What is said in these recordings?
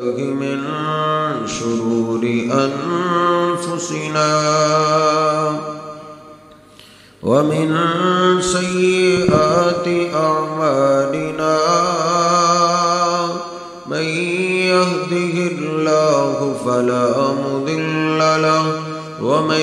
من شرور أنفسنا ومن سيئات أعمالنا من يهده الله فلا مضل له ومن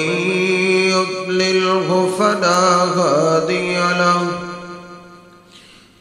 يضلله فلا هادي له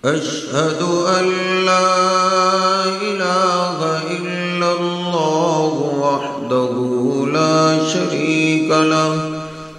أشهد أن لا إله إلا وحده لا شريك له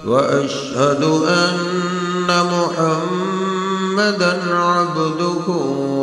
وأشهد أن محمدا عبده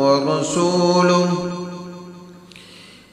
ورسوله.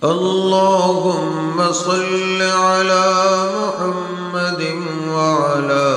اللهم صل على محمد وعلى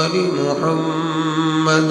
آل محمد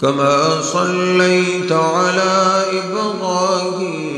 كما صليت على إبراهيم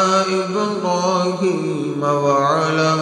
إبراهيم وعلى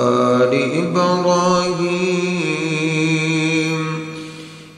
آل إبراهيم.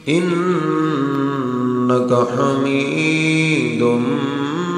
إنك حميد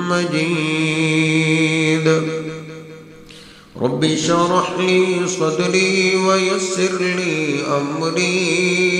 مجيد. رب اشرح لي صدري ويسر لي أمري.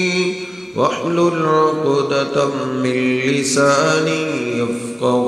واحلل عقدة من لساني يفقه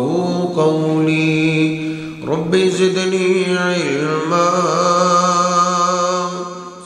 قولي. رب زدني علما.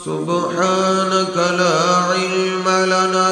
سبحانك لا علم لنا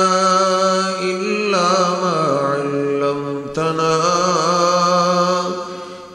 إلا ما علمتنا.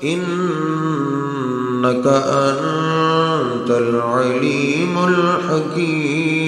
إنك أنت العليم الحكيم.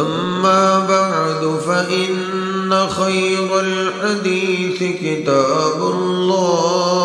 أما بعد فإن خير الحديث كتاب الله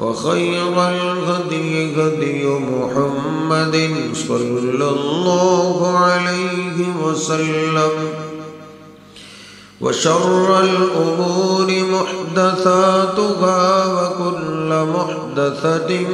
وخير الهدي هدي محمد صلى الله عليه وسلم وشر الأمور محدثاتها وكل محدثة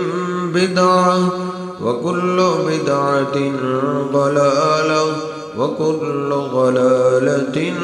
بدعة وكل بدعة ضلالة وكل ضلالة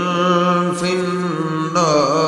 في النار.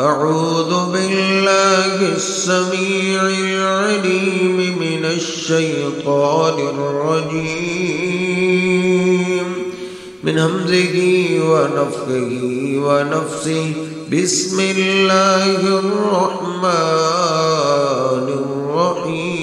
أعوذ بالله السميع العليم من الشيطان الرجيم. من همزه ونفخه ونفسه. بسم الله الرحمن الرحيم.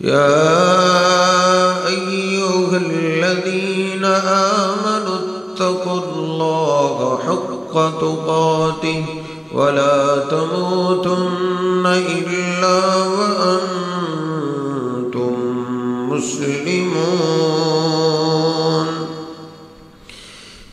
يا أيها الذين آمنوا اتقوا الله حق تقاته ولا تموتن إلا وأنتم مسلمون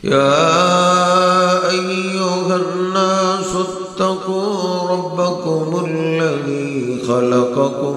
يا أيها الناس اتقوا ربكم الذي خلقكم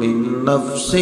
من نفس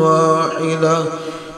واحدة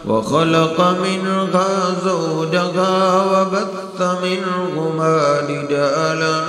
وخلق منها زوجها وبث منهما رجالا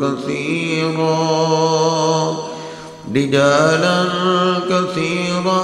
كثيرا. رجالا كثيرا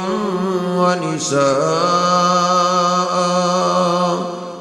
ونساء.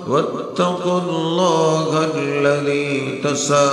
واتقوا الله الذي تساءلون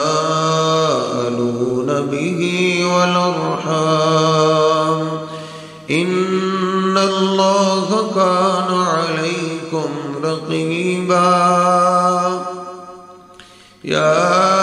به والأرحام. إن الله كان عليكم رقيبا. يا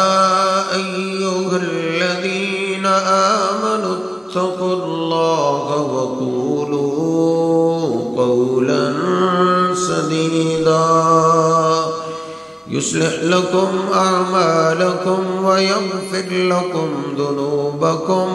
يصلح لكم أعمالكم ويغفر لكم ذنوبكم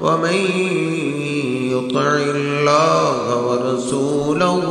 ومن يطع الله ورسوله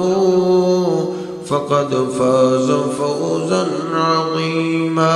فقد فاز فوزا عظيما.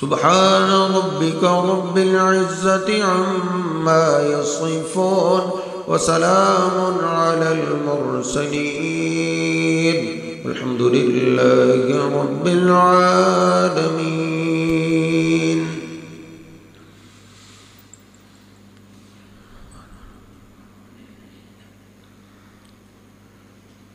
سبحان ربك رب العزة عما يصفون وسلام على المرسلين. الحمد لله رب العالمين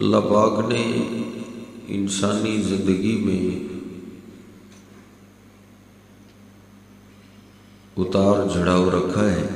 اللہ پاک نے انسانی زندگی میں اتار چڑھاؤ رکھا ہے۔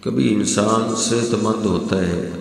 کبھی انسان صحت مند ہوتا ہے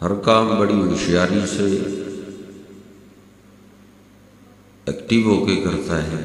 ہر کام بڑی ہوشیاری سے ایکٹیو ہو کے کرتا ہے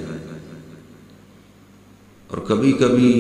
اور کبھی کبھی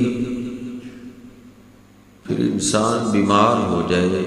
پھر انسان بیمار ہو جائے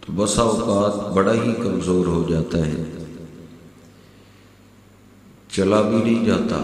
تو بسا اوقات بڑا ہی کمزور ہو جاتا ہے، چلا بھی نہیں جاتا،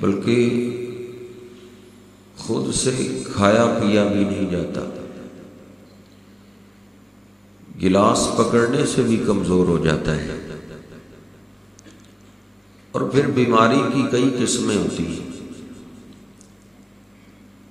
بلکہ خود سے کھایا پیا بھی نہیں جاتا۔ گلاس پکڑنے سے بھی کمزور ہو جاتا ہے اور پھر بیماری کی کئی قسمیں ہوتی ہیں۔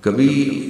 کبھی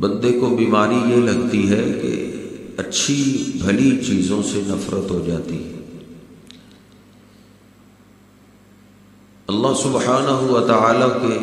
بندے کو بیماری یہ لگتی ہے کہ اچھی بھلی چیزوں سے نفرت ہو جاتی ہے۔ اللہ سبحانہ ہوا تعالی کے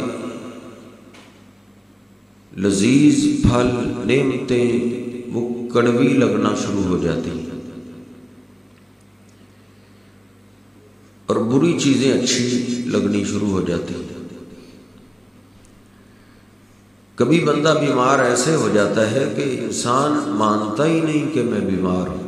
لذیذ پھل، نعمتیں کڑوی لگنا شروع ہو جاتی ہیں اور بری چیزیں اچھی لگنی شروع ہو جاتی ہیں کبھی بندہ بیمار ایسے ہو جاتا ہے کہ انسان مانتا ہی نہیں کہ میں بیمار ہوں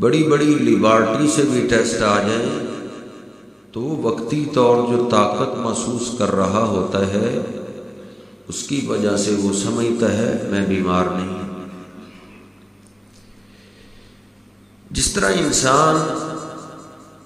بڑی بڑی لیبارٹری سے بھی ٹیسٹ آ جائیں تو وہ وقتی طور جو طاقت محسوس کر رہا ہوتا ہے اس کی وجہ سے وہ سمجھتا ہے میں بیمار نہیں جس طرح انسان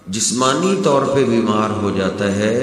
جسمانی طور پہ بیمار ہو جاتا ہے،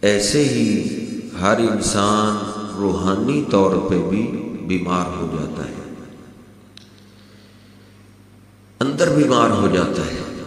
ایسے ہی ہر انسان روحانی طور پہ بھی بیمار ہو جاتا ہے۔ اندر بیمار ہو جاتا ہے۔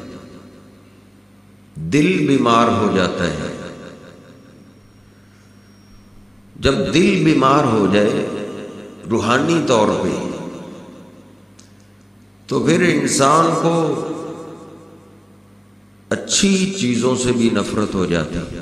دل بیمار ہو جاتا ہے۔ جب دل بیمار ہو جائے، روحانی طور پہ، تو پھر انسان کو اچھی چیزوں سے بھی نفرت ہو جاتی ہے۔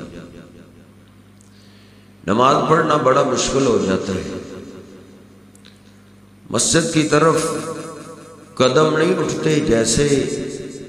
نماز پڑھنا بڑا مشکل ہو جاتا ہے۔ مسجد کی طرف قدم نہیں اٹھتے جیسے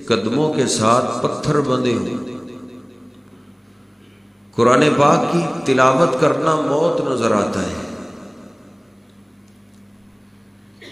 قدموں کے ساتھ پتھر بندے ہوں۔ قرآن پاک کی تلاوت کرنا موت نظر آتا ہے۔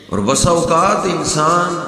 اور بسا اوقات انسان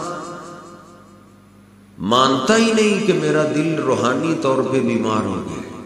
مانتا ہی نہیں کہ میرا دل روحانی طور پہ بیمار ہو گیا۔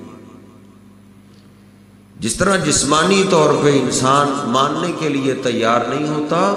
جس طرح جسمانی طور پہ انسان ماننے کے لیے تیار نہیں ہوتا،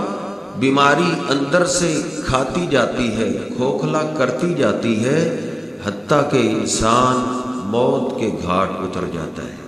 بیماری اندر سے کھاتی جاتی ہے، کھوکھلا کرتی جاتی ہے، حتیٰ کہ انسان موت کے گھاٹ اتر جاتا ہے۔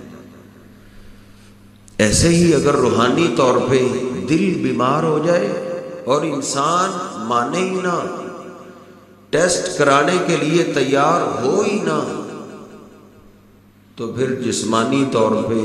ایسے ہی اگر روحانی طور پہ دل بیمار ہو جائے اور انسان مانے ہی نہ، ٹیسٹ کرانے کے لیے تیار ہو ہی نہ، تو پھر جسمانی طور پہ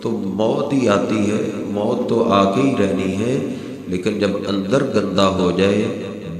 تو موت ہی آتی ہے۔ موت تو آ کے ہی رہنی ہے، لیکن جب اندر گندا ہو جائے،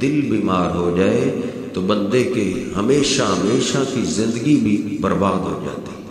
دل بیمار ہو جائے تو بندے کے ہمیشہ ہمیشہ کی زندگی بھی برباد ہو جاتی۔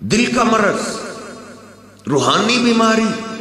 دل کا مرض، روحانی بیماری۔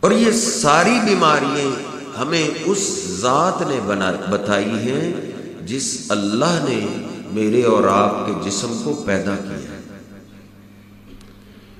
اور یہ ساری بیماریاں ہمیں اس ذات نے بنا، بتائی ہیں جس اللہ نے میرے اور آپ کے جسم کو پیدا کیا۔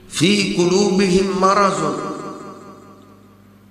فی قلوبہم مرض۔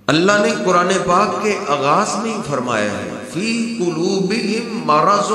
اللہ نے قرآن پاک کے آغاز میں ہی فرمایا ہے، فی قلوبہم مرض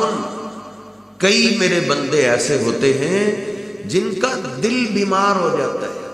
کئی میرے بندے ایسے ہوتے ہیں جن کا دل بیمار ہو جاتا ہے،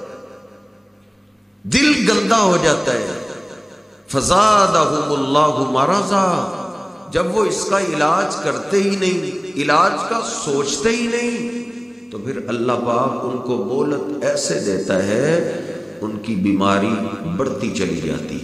دل گندا ہو جاتا ہے۔ فزادہم اللہ مرضا۔ جب وہ اس کا علاج کرتے ہی نہیں، علاج کا سوچتے ہی نہیں، تو پھر اللہ پاک ان کو بولت ایسے دیتا ہے، ان کی بیماری بڑھتی چلی جاتی ہے۔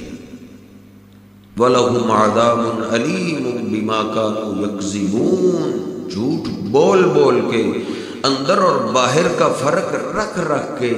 وَلَهُمْ عَذَابٌ عَلِيمٌ بِمَا كَانُوا يَكْزِبُونَ جھوٹ بول بول کے اندر اور باہر کا فرق رکھ رکھ کے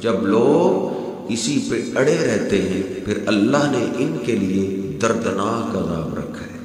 جب لوگ اسی پہ اڑے رہتے ہیں، پھر اللہ نے ان کے لیے دردناک عذاب رکھا ہے۔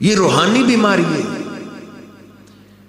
یہ روحانی بیماری ہے۔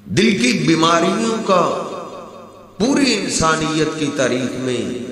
دل کی بیماریوں کا پوری انسانیت کی تاریخ میں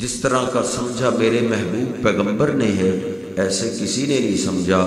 جس طرح کا سمجھا میرے محبوب پیغمبر نے ہے، ایسے کسی نے نہیں سمجھا۔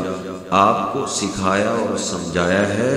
آپ کو سکھایا اور سمجھایا ہے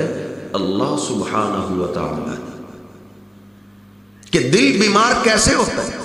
اللہ سبحانہ ہوا تعالی کہ دل بیمار کیسے ہوتا ہے؟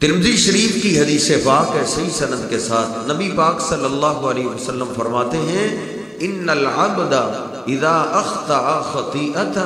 ترمزی شریف کی حدیث پاک ہے صحیح سند کے ساتھ نبی پاک صلی اللہ علیہ وسلم فرماتے ہیں، ان العبد اذا اخطا خطیئتا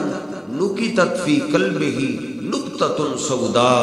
نکتت فی قلبه نقطۃ سوداء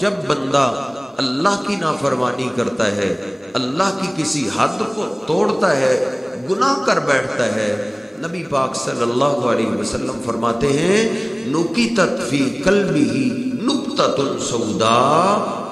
جب بندہ اللہ کی نافرمانی کرتا ہے، اللہ کی کسی حد کو توڑتا ہے، گناہ کر بیٹھتا ہے، نبی پاک صلی اللہ علیہ وسلم فرماتے ہیں نکی تطفی قلبی ہی نقطۃ سودا۔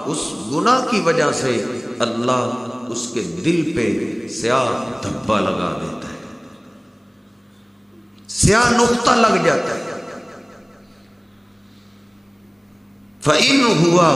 اس گناہ کی وجہ سے اللہ اس کے دل پہ سیاہ دھبا لگا دیتا ہے۔ سیاہ نقطہ لگ جاتا ہے۔ فعین ہوا،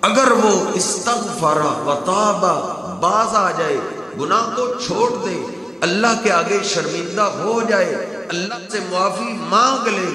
اگر وہ استغفارا وطابا باز آ جائے، گناہ کو چھوڑ دے، اللہ کے آگے شرمندہ ہو جائے، اللہ سے معافی مانگ لے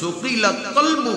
سکیلا قلب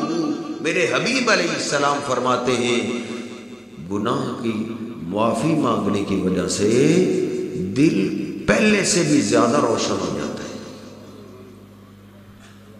میرے حبیب علیہ السلام فرماتے ہیں، گناہ کی معافی مانگنے کی وجہ سے دل پہلے سے بھی زیادہ روشن ہو جاتا ہے۔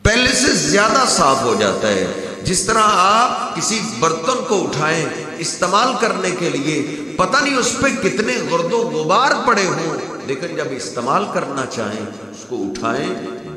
پہلے سے زیادہ صاف ہو جاتا ہے۔ جس طرح آپ کسی برتن کو اٹھائیں استعمال کرنے کے لیے، پتہ نہیں اس پہ کتنے غرد و غبار پڑے ہوں، لیکن جب استعمال کرنا چاہیں، اس کو اٹھائیں،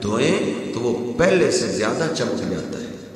دھوئیں، تو وہ پہلے سے زیادہ چمک جاتا ہے۔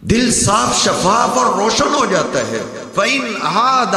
دل صاف شفاف اور روشن ہو جاتا ہے۔ فَإِنْ أَحَادَ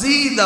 زِيدَ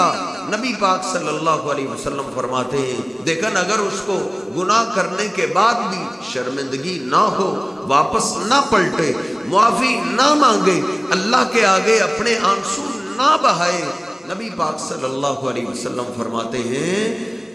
نبی پاک صلی اللہ علیہ وسلم فرماتے ہیں، دیکھن اگر اس کو گناہ کرنے کے بعد بھی شرمندگی نہ ہو، واپس نہ پلٹے، معافی نہ مانگے، اللہ کے آگے اپنے آنسو نہ بہائے، نبی پاک صلی اللہ علیہ وسلم فرماتے ہیں،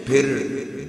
پھر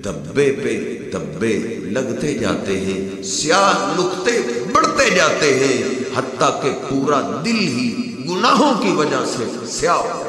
دبے پہ دبے لگتے جاتے ہیں، سیاہ نکتے بڑھتے جاتے ہیں، حتیٰ کہ پورا دل ہی گناہوں کی وجہ سے سیاہ ہو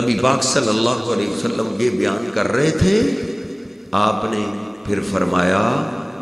نبی پاک صلی اللہ علیہ وسلم یہ بیان کر رہے تھے، آپ نے پھر فرمایا،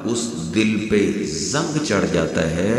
اس دل پہ زنگ چڑھ جاتا ہے،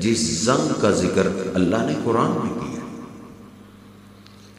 جس زنگ کا ذکر اللہ نے قرآن میں کیا۔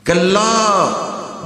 کلا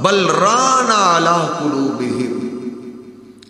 بل رانا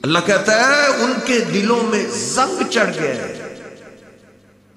اللہ کہتا ہے، ان کے دلوں میں زنگ چڑھ گیا ہے۔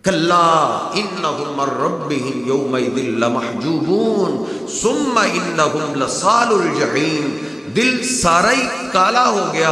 کلا انہم ربہم یومئذ لمحجوبون ثم انہم لصال الجحیم دل سارا ہی کالا ہو گیا،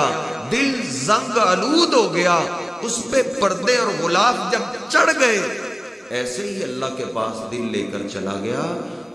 دل زنگ علود ہو گیا، اس پہ پردے اور غلاف جب چڑھ گئے، ایسے ہی اللہ کے پاس دل لے کر چلا گیا،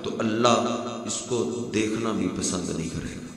تو اللہ اس کو دیکھنا بھی پسند نہیں کرے گا۔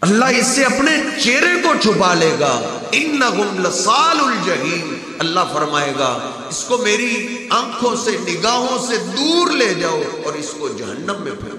اللہ اس سے اپنے چہرے کو چھپا لے گا۔ انہم لصال الجحیم۔ اللہ فرمائے گا، اس کو میری آنکھوں سے، نگاہوں سے دور لے جاؤ اور اس کو جہنم میں پھر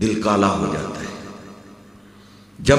دل کالا ہو جاتا ہے۔ جب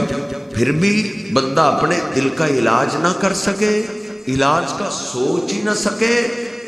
پھر بھی بندہ اپنے دل کا علاج نہ کر سکے، علاج کا سوچ ہی نہ سکے،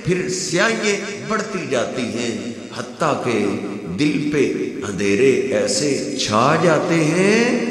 پھر سیاہیں بڑھتی جاتی ہیں۔ حتیٰ کہ دل پہ اندھیرے ایسے چھا جاتے ہیں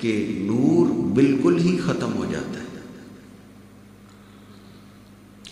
کہ نور بالکل ہی ختم ہو جاتا ہے۔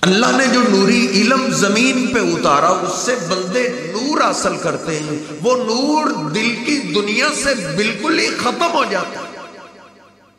اللہ نے جو نوری علم زمین پہ اتارا، اس سے بندے نور حاصل کرتے ہیں۔ وہ نور دل کی دنیا سے بالکل ہی ختم ہو جاتا ہے۔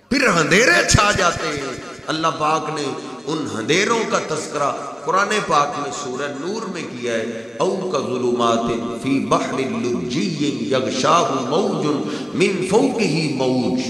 پھر اندھیرے چھا جاتے ہیں۔ اللہ پاک نے ان ہندیروں کا تذکرہ قرآن پاک میں سورہ نور میں کیا ہے۔ او کا ظلمات فی بحر لجی یغشاہ موج من فوقہ موج۔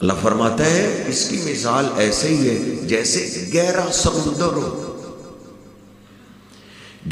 اللہ فرماتا ہے، اس کی مثال ایسے ہی ہے جیسے گہرا سمندر ہو۔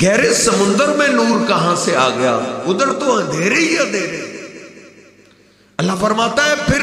گہرے سمندر میں نور کہاں سے آ گیا؟ ادھر تو اندھیرے ہی اندھیرے۔ اللہ فرماتا ہے، پھر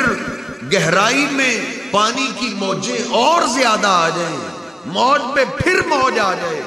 گہرائی میں پانی کی موجیں اور زیادہ آ جائیں۔ موج پہ پھر موج آ جائے۔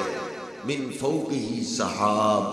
من فوق ہی صحاب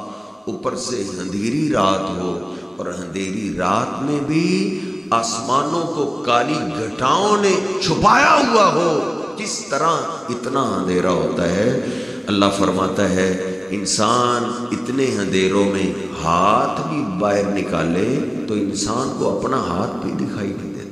اوپر سے اندھیری رات ہو۔ اور اندھیری رات میں بھی آسمانوں کو کالی گھٹاؤں نے چھپایا ہوا ہو۔ کس طرح اتنا اندھیرا ہوتا ہے؟ اللہ فرماتا ہے، انسان اتنے اندھیروں میں ہاتھ بھی باہر نکالے تو انسان کو اپنا ہاتھ بھی دکھائی نہیں دیتا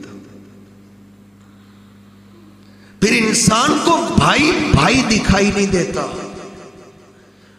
پھر انسان کو بھائی بھائی دکھائی نہیں دیتا۔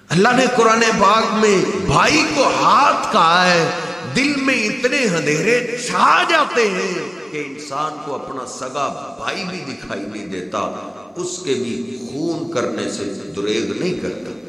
اللہ نے قرآن باغ میں بھائی کو ہاتھ کہا ہے، دل میں اتنے اندھیرے چھا جاتے ہیں کہ انسان کو اپنا سگا بھائی بھی دکھائی نہیں دیتا، اس کے بھی خون کرنے سے دریغ نہیں کرتا۔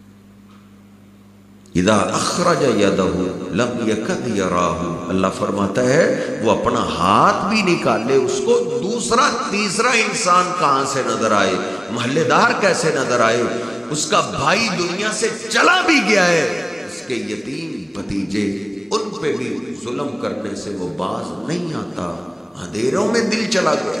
اذا اخرج یدہ لم یکد یراہ۔ اللہ فرماتا ہے، وہ اپنا ہاتھ بھی نکالے اس کو دوسرا، تیسرا انسان کہاں سے نظر آئے؟ محلے دار کیسے نظر آئے؟ اس کا بھائی دنیا سے چلا بھی گیا ہے۔ اس کے یتیم بھتیجے، ان پہ بھی ظلم کرنے سے وہ باز نہیں آتا۔ اندھیروں میں دل چلا گیا۔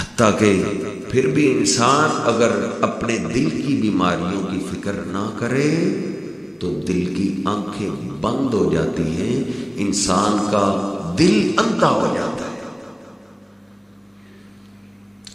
حتیٰ کہ پھر بھی انسان اگر اپنے دل کی بیماریوں کی فکر نہ کرے، تو دل کی آنکھیں بند ہو جاتی ہیں، انسان کا دل اندھا ہو جاتا ہے۔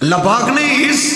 اللہ پاک نے اس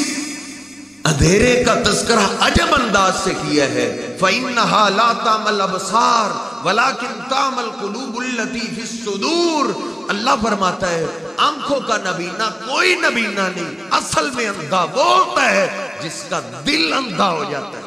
اندھیرے کا تذکرہ عجب انداز سے کیا ہے۔ فَإِنَّهَا لَا تَعْمَلْ أَبْصَارِ ولیکن تعمل قلوب اللتی فی الصدور۔ اللہ فرماتا ہے، آنکھوں کا نبینہ کوئی نبینہ نہیں، اصل میں اندھا وہ ہوتا ہے، جس کا دل اندھا ہو جاتا ہے۔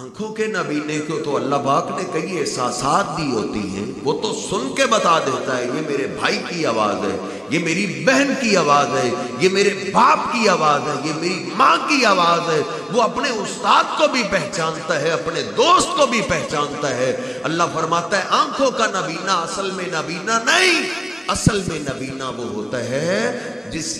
آنکھوں کے نبینے کو تو اللہ پاک نے کئی احساسات دی ہوتی ہیں؟ وہ تو سن کے بتا دیتا ہے، یہ میرے بھائی کی آواز ہے، یہ میری بہن کی آواز ہے، یہ میرے باپ کی آواز ہے، یہ میری ماں کی آواز ہے۔ وہ اپنے استاد کو بھی پہچانتا ہے، اپنے دوست کو بھی پہچانتا ہے۔ اللہ فرماتا ہے، آنکھوں کا نبینہ اصل میں نبینہ نہیں، اصل میں نبینہ وہ ہوتا ہے جس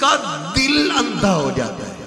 کا دل اندھا ہو جاتا ہے۔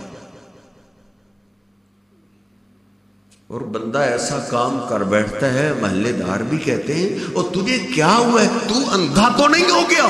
اور بندہ ایسا کام کر بیٹھتا ہے، محلے دار بھی کہتے ہیں، اور تجھے کیا ہوا ہے؟ تو اندھا تو نہیں ہو گیا؟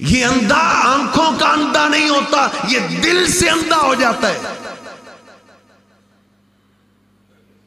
یہ اندھا آنکھوں کا اندھا نہیں ہوتا، یہ دل سے اندھا ہو جاتا ہے۔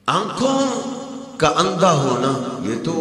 آنکھوں کا اندھا ہونا، یہ تو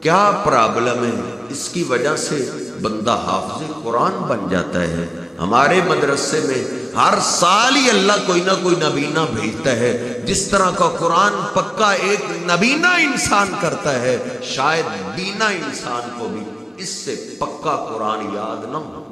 کیا پرابلم ہے؟ اس کی وجہ سے بندہ حافظ قرآن بن جاتا ہے۔ ہمارے مدرسے میں ہر سال ہی اللہ کوئی نہ کوئی نبینہ بھیجتا ہے۔ جس طرح کا قرآن پکا ایک نبینہ انسان کرتا ہے، شاید بینا انسان کو بھی۔ اس سے پکا قرآن یاد نہ ہو۔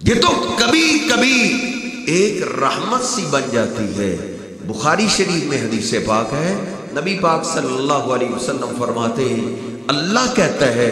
یہ تو کبھی کبھی ایک رحمت سی بن جاتی ہے۔ بخاری شریف میں حدیث پاک ہے نبی پاک صلی اللہ علیہ وسلم فرماتے ہیں، اللہ کہتا ہے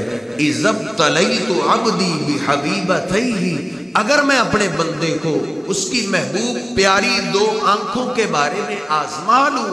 اگر میں اپنے بندے کو اس کی محبوب، پیاری دو آنکھوں کے بارے میں آزما لوں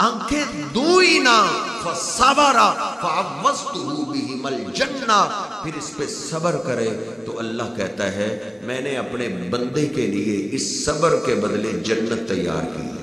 آنکھیں دو ہی نہ پھر اس پہ صبر کرے تو اللہ کہتا ہے، میں نے اپنے بندے کے لیے اس صبر کے بدلے جنت تیار کی۔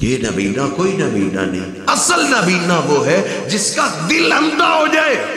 یہ نبینہ کوئی نبینہ نہیں۔ اصل نبینہ وہ ہے جس کا دل اندھا ہو جائے۔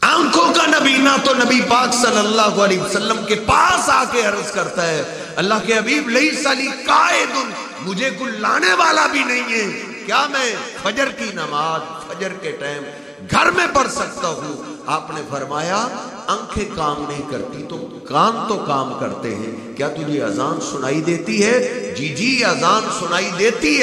آنکھوں کا نبینہ تو نبی پاک صلی اللہ علیہ وسلم کے پاس آ کے عرض کرتا ہے۔ اللہ کے حبیب لئی سالی قائد، مجھے کل لانے والا بھی نہیں ہے۔ کیا میں فجر کی نماز، فجر کے ٹائم گھر میں پڑھ سکتا ہوں؟ آپ نے فرمایا، آنکھیں کام نہیں کرتی، تو کان تو کام کرتے ہیں۔ کیا تجھے اذان سنائی دیتی ہے؟ جی جی اذان سنائی دیتی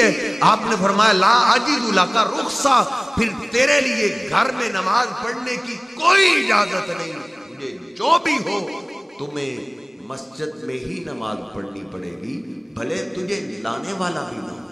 ہے۔ آپ نے فرمایا، لا عجید کا رخصہ۔ پھر تیرے لیے گھر میں نماز پڑھنے کی کوئی اجازت نہیں۔ مجھے جو بھی ہو، تمہیں مسجد میں ہی نماز پڑھنی پڑے گی۔ بھلے تجھے لانے والا بھی نہ ہو۔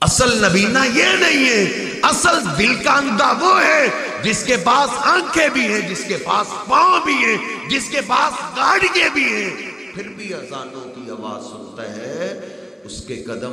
اصل نبینا یہ نہیں ہے۔ اصل دل کا اندھا وہ ہے جس کے پاس آنکھیں بھی ہیں، جس کے پاس پاؤں بھی ہیں، جس کے پاس گاڑیاں بھی ہیں، پھر بھی اذانوں کی آواز سنتا ہے۔ اس کے قدم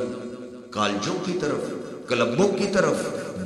کالجوں کی طرف، کلبوں کی طرف،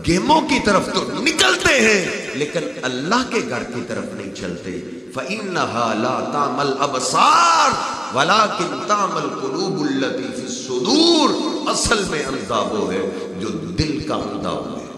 گیموں کی طرف تو نکلتے ہیں، لیکن اللہ کے گھر کی طرف نہیں چلتے۔ فَإِنَّهَا لَا تَعْمَلْ أَبْصَارِ وَلَكِنْ تَعْمَلْ قُلُوبُ الَّتِي فِي الصُّدُورِ۔ اصل میں اندھا وہ ہے جو دل کا اندھا ہوئے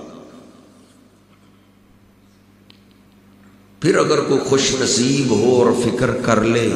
پھر اگر کوئی خوش نصیب ہو اور فکر کر لے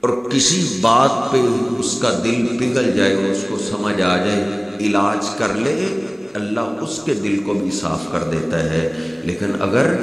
اور کسی بات پہ اس کا دل پگھل جائے اس کو سمجھ آ جائے، علاج کر لے، اللہ اس کے دل کو بھی صاف کر دیتا ہے۔ لیکن اگر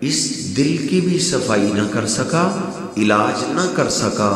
اس دل کی بھی صفائی نہ کر سکا، علاج نہ کر سکا،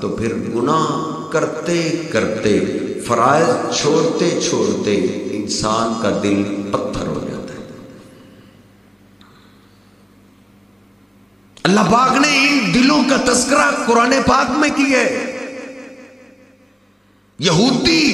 تو پھر گناہ کرتے کرتے، فرائض چھوڑتے چھوڑتے انسان کا دل پتھر ہو جاتا ہے اللہ پاک نے ان دلوں کا تذکرہ قرآن پاک میں کی ہے۔ یہودی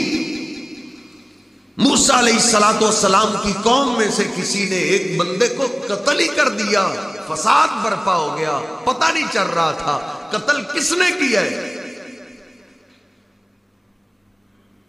موسا علیہ السلاۃ والسلام کی قوم میں سے کسی نے ایک بندے کو قتل ہی کر دیا، فساد برپا ہو گیا، پتہ نہیں چل رہا تھا قتل کس نے کیا ہے۔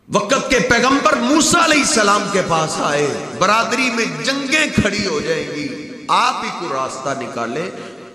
وقت کے پیغمبر موسا علیہ السلام کے پاس آئے، برادری میں جنگیں کھڑی ہو جائیں گی، آپ ہی کو راستہ نکالے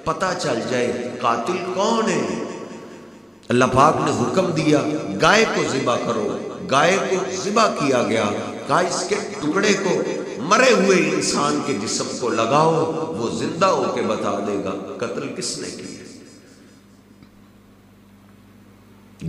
پتہ چل جائے قاتل کون ہے۔ اللہ پاک نے حکم دیا، گائے کو ذبح کرو۔ گائے کو ذبح کیا گیا۔ کہا اس کے ٹکڑے کو مرے ہوئے انسان کے جسم کو لگاؤ، وہ زندہ ہو کے بتا دے گا قتل کس نے کی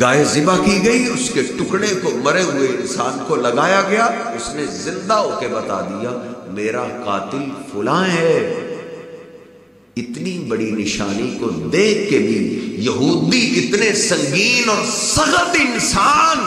گائے ذبح کی گئی، اس کے ٹکڑے کو مرے ہوئے انسان کو لگایا گیا، اس نے زندہ ہو کے بتا دیا، میرا قاتل فلاں ہے۔ اتنی بڑی نشانی کو دیکھ کے بھی یہودی اتنے سنگین اور سخت انسان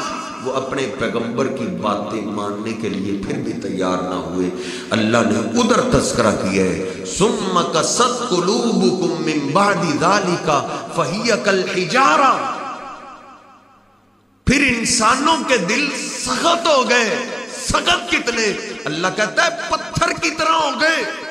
وہ اپنے پیغمبر کی باتیں ماننے کے لیے پھر بھی تیار نہ ہوئے۔ اللہ نے ادھر تذکرہ کیا ہے۔ سم کا ست قلوب من بعد ذالک فہی پھر انسانوں کے دل سخت ہو گئے۔ سخت کتنے؟ اللہ کہتا ہے پتھر کی طرح ہو گئے۔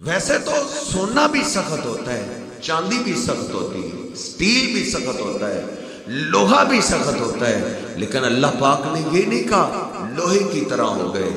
ویسے تو سونا بھی سخت ہوتا ہے، چاندی بھی سخت ہوتی ہے، سٹیل بھی سخت ہوتا ہے، لوہا بھی سخت ہوتا ہے، لیکن اللہ پاک نے یہ نہیں کہا، لوہے کی طرح ہو گئے،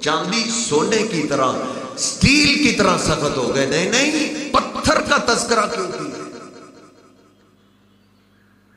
چاندی سونے کی طرح، سٹیل کی طرح سخت ہو گئے، نہیں نہیں، پتھر کا تذکرہ کیوں کی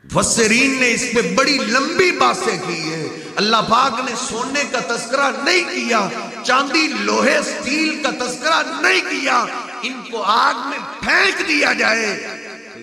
وسرین نے اس پہ بڑی لمبی باتیں کی ہیں۔ اللہ پاک نے سونے کا تذکرہ نہیں کیا چاندی لوہے سٹیل کا تذکرہ نہیں کیا، ان کو آگ میں پھینک دیا جائے۔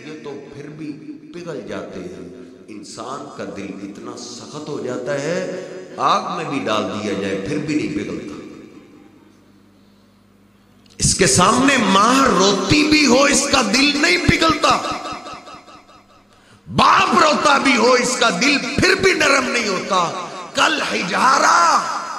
یہ تو پھر بھی پگھل جاتے ہیں۔ انسان کا دل اتنا سخت ہو جاتا ہے، آگ میں بھی ڈال دیا جائے، پھر بھی نہیں پگھلتا۔ اس کے سامنے ماں روتی بھی ہو، اس کا دل نہیں پگھلتا۔ باپ روتا بھی ہو، اس کا دل پھر بھی نرم نہیں ہوتا۔ کل ہجارا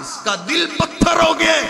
اس کا دل پتھر ہو گئے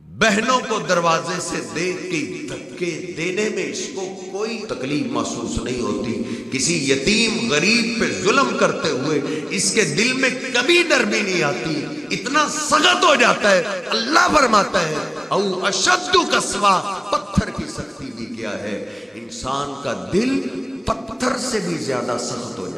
بہنوں کو دروازے سے دیکھ کے، دھکے دینے میں اس کو کوئی تکلیف محسوس نہیں ہوتی۔ کسی یتیم غریب پہ ظلم کرتے ہوئے اس کے دل میں کبھی بھی نہیں آتی۔ اتنا سخت ہو جاتا ہے۔ اللہ فرماتا ہے، او اشد کسوا پتھر کی سختی بھی کیا ہے۔ انسان کا دل پتھر سے بھی زیادہ سخت ہو جاتا ہے۔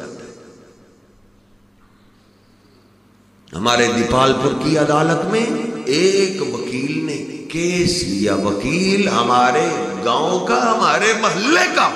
ہمارے دیپال پور کی عدالت میں ایک وکیل نے کیس لیا۔ وکیل ہمارے گاؤں کا، ہمارے محلے کا۔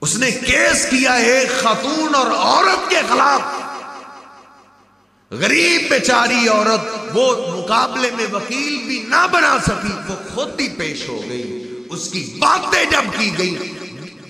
اس نے کیس کیا ایک خاتون اور عورت کے خلاف۔ غریب، بیچاری عورت، وہ مقابلے میں وکیل بھی نہ بنا سکی، وہ خود ہی پیش ہو گئی۔ اس کی باتیں جب کی گئی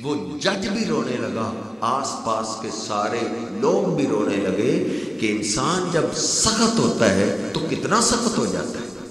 وہ جج بھی رونے لگا۔ آس پاس کے سارے لوگ بھی رونے لگے کہ انسان جب سخت ہوتا ہے تو کتنا سخت ہو جاتا ہے۔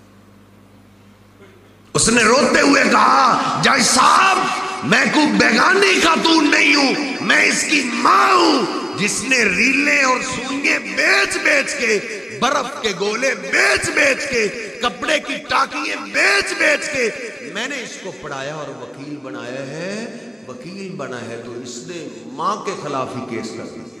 اس نے روتے ہوئے کہا، جج صاحب، میں کو بیگانی خاتون نہیں ہوں، میں اس کی ماں ہوں۔ جس نے ریلے اور سونگے بیچ بیچ کے، برف کے گولے بیچ بیچ کے، کپڑے کی ٹاکیے بیچ بیچ کے میں نے اس کو پڑھایا اور وکیل بنایا ہے، وکیل بنا ہے تو اس نے ماں کے خلاف ہی کیس کر دیا۔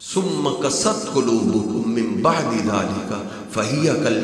سم کست قلوبکم من بعد کل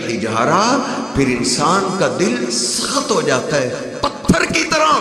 پھر انسان کا دل سخت ہو جاتا ہے، پتھر کی طرح۔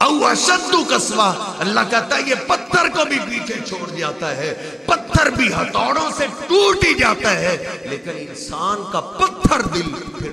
او اشد کسوا اللہ کہتا ہے، یہ پتھر کو بھی پیچھے چھوڑ جاتا ہے، پتھر بھی ہتھوڑوں سے ٹوٹ ہی جاتا ہے، لیکن انسان کا پتھر دل پھر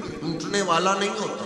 ٹوٹنے والا نہیں ہوتا۔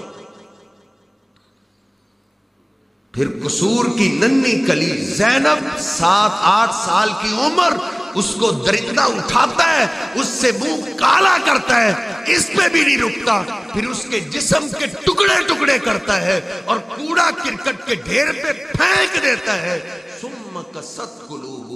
پھر قصور کی ننی کلی زینب سات آٹھ سال کی عمر اس کو درندہ اٹھاتا ہے، اس سے منہ کالا کرتا ہے، اس پہ بھی نہیں رکتا۔ پھر اس کے جسم کے ٹکڑے ٹکڑے کرتا ہے اور کوڑا کرکٹ کے ڈھیر پہ پھینک دیتا ہے۔ ثم کست قلوبکم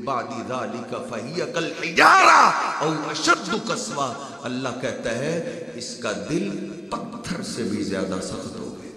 من بعد ذالک فہی کالحجارہ او اشد کسوا اللہ کہتا ہے اس کا دل پتھر سے بھی زیادہ سخت ہو گئے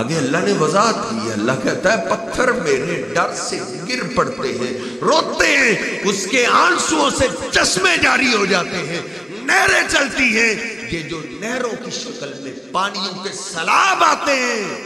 آگے اللہ نے وضاحت کی اللہ کہتا ہے پتھر میرے ڈر سے گر پڑتے ہیں، روتے ہیں، اس کے آنسوں سے چشمے جاری ہو جاتے ہیں، نہریں چلتی ہیں۔ یہ جو نہروں کی شکل میں پانیوں کے سلاب آتے ہیں،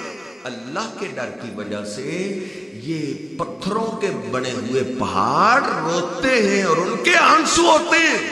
اللہ کے ڈر کی وجہ سے یہ پتھروں کے بنے ہوئے پہاڑ روتے ہیں اور ان کے آنسو ہوتے ہیں۔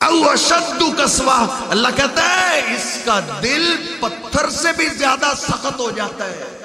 او اشد کسوا اللہ کہتا ہے، اس کا دل پتھر سے بھی زیادہ سخت ہو جاتا ہے۔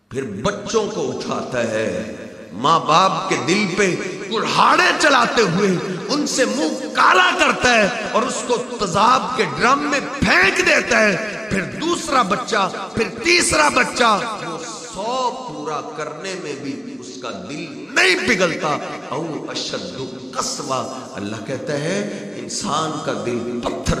پھر بچوں کو اٹھاتا ہے۔ ماں باپ کے دل پہ کڑھاڑے چلاتے ہوئے ان سے منہ کالا کرتا ہے اور اس کو تذاب کے ڈرم میں پھینک دیتا ہے۔ پھر دوسرا بچہ، پھر تیسرا بچہ، وہ سو پورا کرنے میں بھی اس کا دل نہیں پگلتا او اشد قصوا اللہ کہتا ہے، انسان کا دل پتھر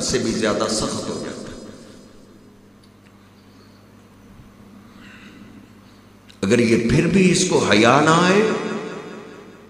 سے بھی زیادہ سخت ہو جاتا ہے۔ اگر یہ پھر بھی اس کو حیا نہ آئے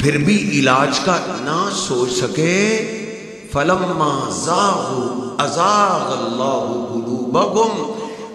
پھر بھی علاج کا نہ سوچ سکے، فلما زاغ ازاغ اللہ قلوبکم۔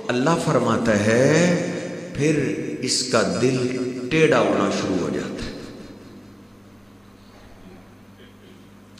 اللہ فرماتا ہے، پھر اس کا دل ٹیڑا ہونا شروع ہو جاتا ہے۔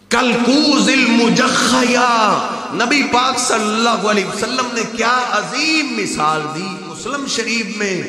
کلکوز المجخیا، نبی پاک صلی اللہ علیہ وسلم نے کیا عظیم مثال دی مسلم شریف میں۔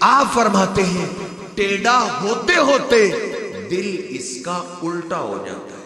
آپ فرماتے ہیں ٹیڑا ہوتے ہوتے دل اس کا الٹا ہو جاتا ہے۔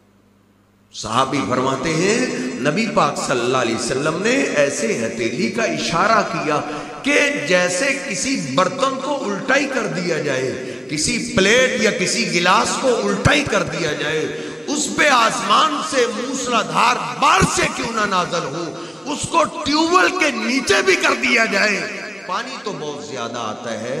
صحابی فرماتے ہیں، نبی پاک صلی اللہ علیہ وسلم نے ایسے ہتیلی کا اشارہ کیا کہ جیسے کسی برتن کو الٹا ہی کر دیا جائے، کسی پلیٹ یا کسی گلاس کو الٹا ہی کر دیا جائے، اس پہ آسمان سے موسلا دھار بار سے کیوں نہ نازل ہو، اس کو ٹیوبل کے نیچے بھی کر دیا جائے۔ پانی تو بہت زیادہ آتا ہے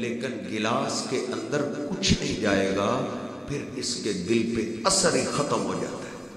لیکن گلاس کے اندر کچھ نہیں جائے گا، پھر اس کے دل پہ اثر ہی ختم ہو جاتا ہے۔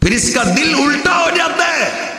پھر اس کا دل الٹا ہو جاتا ہے۔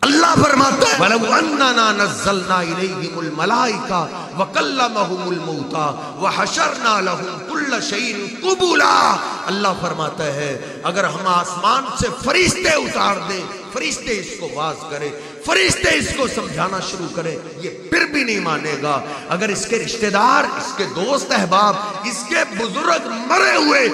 اللہ فرماتا ہے، وَلَوْ أَنَّنَا نَزَّلْنَا إِلَيْهِمُ الْمَلَائِكَ وَكَلَّمَهُمُ الْمَوْتَى وَحَشَرْنَا لَهُمْ كُلَّ شَيْءٍ قُبُولًا اللہ فرماتا ہے، اگر ہم آسمان سے فرشتے اتار دیں، فرشتے اس کو باز کرے فرشتے اس کو سمجھانا شروع کرے، یہ پھر بھی نہیں مانے گا۔ اگر اس کے رشتہ دار، اس کے دوست احباب، اس کے بزرگ مرے ہوئے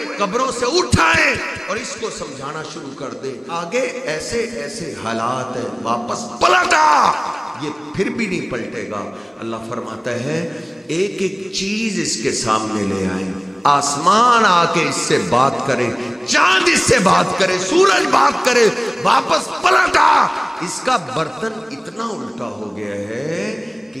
قبروں سے اٹھائیں اور اس کو سمجھانا شروع کر دے آگے ایسے ایسے حالات ہیں، واپس پلٹا۔ یہ پھر بھی نہیں پلٹے گا۔ اللہ فرماتا ہے، ایک ایک چیز اس کے سامنے لے آئیں۔ آسمان آ کے اس سے بات کرے، چاند اس سے بات کرے، سورج بات کرے، واپس پلٹا۔ اس کا برتن اتنا الٹا ہو گیا ہے کہ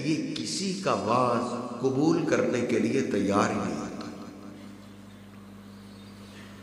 یہ کسی کا واز قبول کرنے کے لیے تیار ہی نہیں ہوتا۔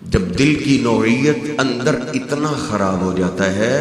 جب دل کی نوعیت اندر اتنا خراب ہو جاتا ہے،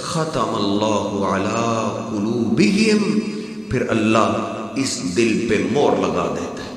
ختم اللہ علی قلوبہم، پھر اللہ اس دل پہ مور لگا دیتا ہے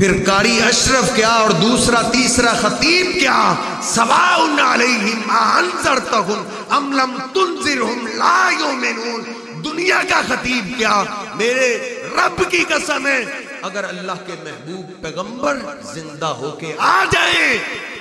پھر کاری اشرف کیا اور دوسرا تیسرا خطیب کیا؟ سواؤن علیہم انذرتہم ام لم تنذرہم لا یومنون دنیا کا خطیب کیا؟ میرے رب کی قسم ہے۔ اگر اللہ کے محبوب پیغمبر زندہ ہو کے آ جائیں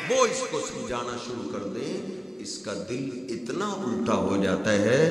وہ اس کو سمجھانا شروع کر دیں اس کا دل اتنا الٹا ہو جاتا ہے،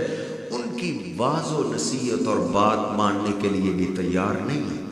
ان کی واض و نصیحت اور بات ماننے کے لیے بھی تیار نہیں ہے۔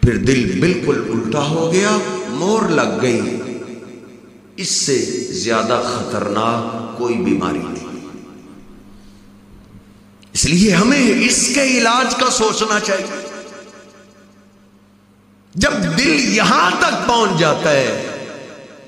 پھر دل بالکل الٹا ہو گیا، مور لگ گئی۔ اس سے زیادہ خطرناک کوئی بیماری نہیں۔ اس لیے ہمیں اس کے علاج کا سوچنا چاہیے۔ جب دل یہاں تک پہنچ جاتا ہے،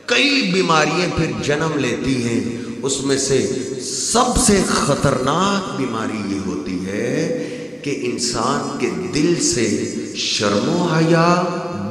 کئی بیماریاں پھر جنم لیتی ہیں۔ اس میں سے سب سے خطرناک بیماری یہ ہوتی ہے کہ انسان کے دل سے شرم و حیا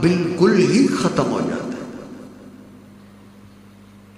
بالکل ہی ختم ہو جاتا ہے۔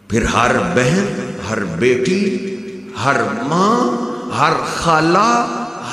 پھر ہر بہن، ہر بیٹی، ہر ماں، ہر خالہ،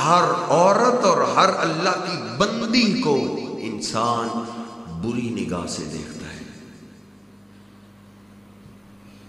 ہر عورت اور ہر اللہ کی بندی کو انسان بری نگاہ سے دیکھتا ہے۔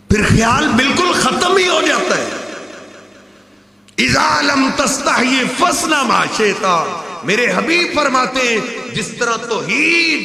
پھر خیال بالکل ختم ہی ہو جاتا ہے۔ لم تستحی فسنا معاشیتا میرے حبیب فرماتے ہیں، جس طرح توحید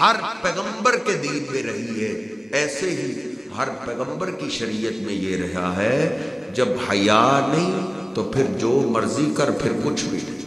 ہر پیغمبر کے دین میں رہی ہے، ایسے ہی ہر پیغمبر کی شریعت میں یہ رہا ہے، جب حیا نہیں تو پھر جو مرضی کر، پھر کچھ بھی نہیں۔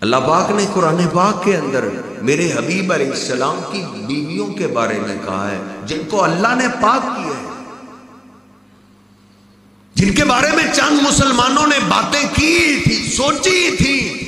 اللہ پاک نے قرآن پاک کے اندر میرے حبیب علیہ السلام کی بیویوں کے بارے میں کہا ہے، جن کو اللہ نے پاک کیا ہے۔ جن کے بارے میں چند مسلمانوں نے باتیں کی تھی، سوچی تھی۔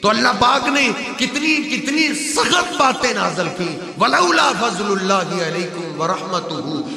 تو اللہ پاک نے کتنی کتنی سخت باتیں نازل کی۔ ولولا فضل اللہ علیکم ورحمتہ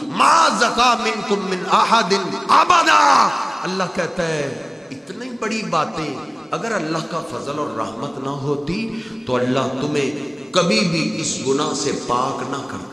ما زکا منکم من احد ابدا اللہ کہتا ہے، اتنی بڑی باتیں۔ اگر اللہ کا فضل اور رحمت نہ ہوتی تو اللہ تمہیں کبھی بھی اس گناہ سے پاک نہ کرتا۔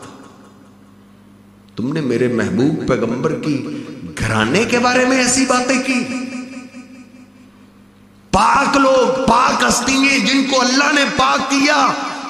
تم نے میرے محبوب پیغمبر کی گھرانے کے بارے میں ایسی باتیں کی؟ پاک لوگ، پاک ہستیے جن کو اللہ نے پاک کیا،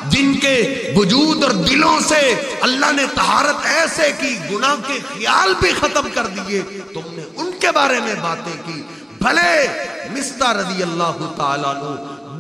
جن کے وجود اور دلوں سے اللہ نے تہارت ایسے کی، گناہ کے خیال بھی ختم کر دیے، تم نے ان کے بارے میں باتیں کی۔ بھلے مستہ رضی اللہ تعالیٰ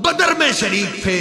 بدر میں شریک تھے،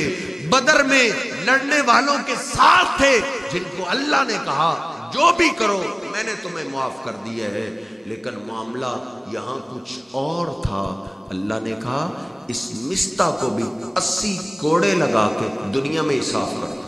بدر میں لڑنے والوں کے ساتھ تھے، جن کو اللہ نے کہا جو بھی کرو، میں نے تمہیں معاف کر دیا ہے، لیکن معاملہ یہاں کچھ اور تھا۔ اللہ نے کہا، اس مستا کو بھی اسی کوڑے لگا کے دنیا میں صاف کر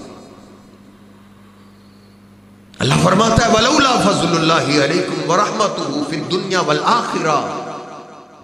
اللہ فرماتا ہے، ولولا فضل اللہ علیکم ورحمتہ فی الدنیا والآخرہ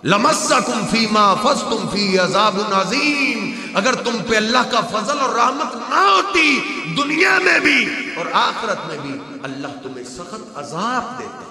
لمسکم فیما فستم فی عذاب عظیم اگر تم پہ اللہ کا فضل اور رحمت نہ ہوتی دنیا میں بھی اور آخرت میں بھی اللہ تمہیں سخت عذاب دیتا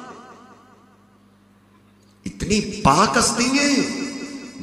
اتنی پاک ہستی ہیں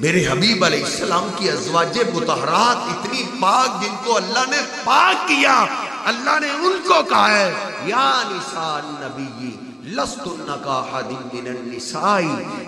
میرے حبیب علیہ السلام کی ازواج متحرات اتنی پاک جن کو اللہ نے پاک کیا، اللہ نے ان کو کہا ہے، یا نساء النبی، لستن کا حدیم من النساء،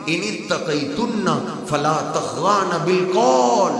ان اتقیتن فلا تخوان بالقول۔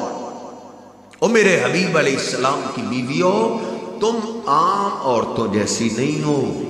او میرے حبیب علیہ السلام کی بیویوں تم عام عورتوں جیسی نہیں ہو۔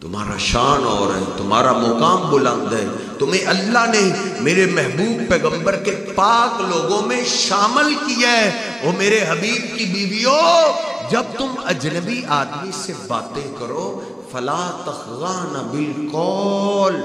تمہارا شان اور ہے، تمہارا مقام بلند ہے۔ تمہیں اللہ نے میرے محبوب پیغمبر کے پاک لوگوں میں شامل کیا ہے۔ وہ میرے حبیب کی بیویوں، جب تم اجنبی آدمی سے باتیں کرو، فلا تخغان بالقول۔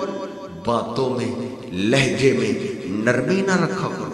باتوں میں، لہجے میں نرمی نہ رکھا کرو۔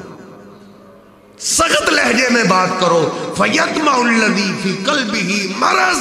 سخت لہجے میں بات کرو فیتما الذی فی قلبہ مرض۔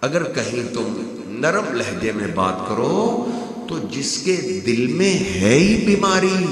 اگر کہیں تم نرم لہجے میں بات کرو، تو جس کے دل میں ہے ہی بیماری،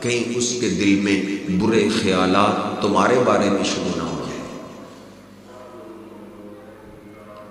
کہیں اس کے دل میں برے خیالات تمہارے بارے میں شروع نہ ہو جائے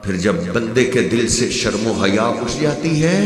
پھر جب بندے کے دل سے شرم و حیا اٹھ جاتی ہے،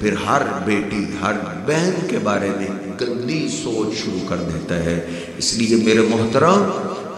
پھر ہر بیٹی، ہر بہن کے بارے میں گندی سوچ شروع کر دیتا ہے۔ اس لیے میرے محترم،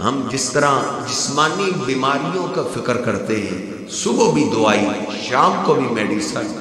ہم جس طرح جسمانی بیماریوں کا فکر کرتے ہیں، صبح بھی دعائی شام کو بھی میڈیسن۔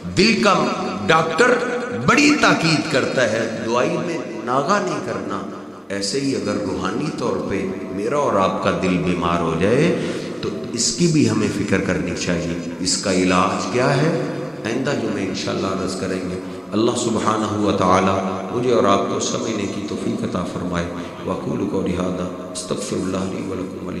دل کا ڈاکٹر بڑی تاکید کرتا ہے دعائی میں ناغا نہیں کرنا۔ ایسے ہی اگر روحانی طور پہ میرا اور آپ کا دل بیمار ہو جائے، تو اس کی بھی ہمیں فکر کرنی چاہیے۔ اس کا علاج کیا ہے؟ آئندہ جو میں انشاءاللہ عرض کریں گے اللہ سبحانہ و تعالی مجھے اور آپ کو سمجھنے کی توفیق عطا فرمائے۔ وقول کو لہٰذا استغفر اللہ علیہ ولکم علی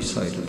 سائر